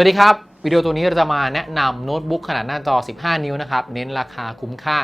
วัสดีครับ วิดีโอตัวนี้เราจะมาแนะนำโน้ตบุ๊กขนาดหน้าจอ 15 นิ้วนะครับ เน้นราคาคุ้มค่า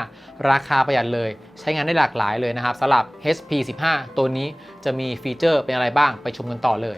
ราคาประหยัดเลย ใช้งานได้หลากหลายเลยนะครับสำหรับ HP 15 ตัวนี้จะมีฟีเจอร์เป็นอะไรบ้างไปชมกันต่อเลย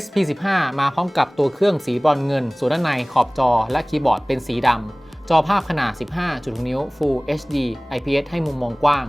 HP 15มาพร้อมกับตัวเครื่องสีบรอนเงิน ส่วนด้านในขอบจอและคีย์บอร์ดเป็นสีดำจอภาพขนาด 15.6 นิ้ว Full HD IPS ให้มุมมองกว้าง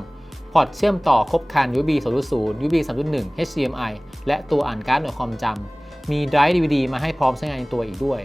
พอร์ตเชื่อมต่อครบครัน USB 2.0 USB 3.1 HDMI และตัวอ่านการ์ดหน่วยความจำ มีไดรฟ์ DVD มาให้พร้อมใช้งานในตัวอีกด้วย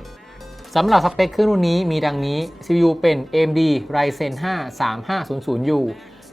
สำหรับสเปคเครื่องรุ่นนี้มีดังนี้ CPU เป็น AMD Ryzen 5 3500U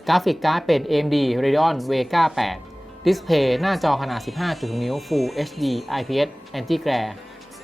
กราฟิกการ์ดเป็น AMD Radeon Vega 8 ดิสเพย์หน้าจอขนาด 15.6 นิ้ว Full HD IPS Anti Glare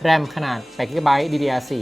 แรมขนาด 8GB DDR4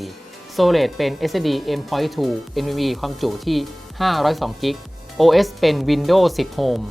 Storage เป็น SSD M.2 NVMe ความจุที่ 512GB OS เป็น Windows 10 Home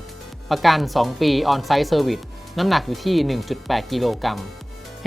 ประกัน 2 ปี On-Site Service น้ำหนักอยู่ที่ 1.8 กิโลกรัม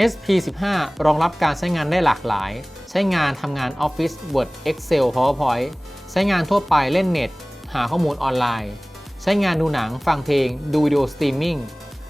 HP 15 รองรับการใช้งานได้หลากหลาย ใช้งานทำงาน Office Word Excel PowerPoint ใช้งานทั่วไปเล่นเน็ต หาข้อมูลออนไลน์ ใช้งานดูหนัง ฟังเพลง ดูวิดีโอสตรีมมิ่ง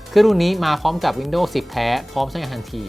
เครื่องรุ่นนี้มาพร้อมกับ Windows 10 แท้ พร้อมใช้งานทันที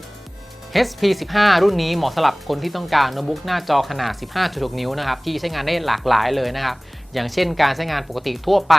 HP 15 รุ่นนี้เหมาะสำหรับคนที่ต้องการโน้ตบุ๊กหน้าจอขนาด 15.6 นิ้วนะครับที่ใช้งานได้หลากหลายเลยนะครับ อย่างเช่นการใช้งานปกติทั่วไป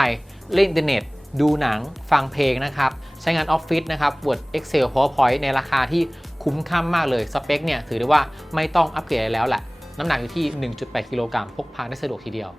เล่นอินเทอร์เน็ต ดูหนัง ฟังเพลงนะครับ ใช้งานออฟฟิศนะครับ Word Excel PowerPoint ในราคาที่คุ้มค่ามากเลย สเปคเนี่ยถือได้ว่าไม่ต้องอัปเกรดแล้วแหละ น้ำหนักอยู่ที่ 1.8 กิโลกรัมพกพาได้สะดวกทีเดียว